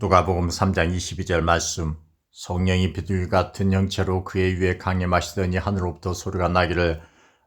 누가복음 3장 22절 말씀 성령이 비둘기 같은 형체로 그의 위에 강림하시더니 하늘로부터 소리가 나기를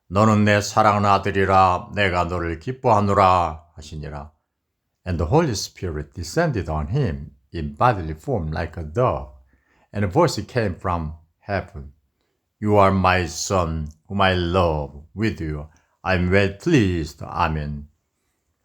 너는 내 사랑하는 아들이라 내가 너를 기뻐하노라 하시니라. And the Holy Spirit descended on him in bodily form like a dove, and a voice came from heaven. You are my son, whom I love. With you I am well pleased. 아멘.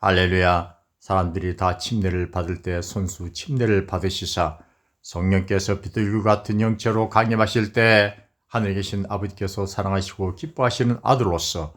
할렐루야. 사람들이 다 침례를 받을 때 손수 침례를 받으시사 성령께서 비둘기 같은 형체로 강림하실 때 하늘에 계신 아버지께서 사랑하시고 기뻐하시는 아들로서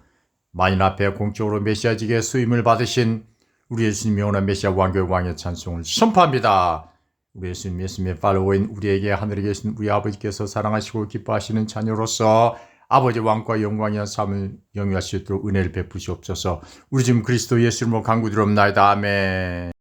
만인 앞에 공적으로 메시아직의 수임을 받으신 우리 예수님 영원한 메시아 왕교의 왕의 찬송을 선포합니다. 우리 예수님 예수님의 팔로워인 우리에게 하늘에 계신 우리 아버지께서 사랑하시고 기뻐하시는 자녀로서 아버지 왕과 영광의 삶을 영위할 수 있도록 은혜를 베푸시옵소서. 우리 지금 그리스도 예수님으로 간구드리옵나이다. 아멘.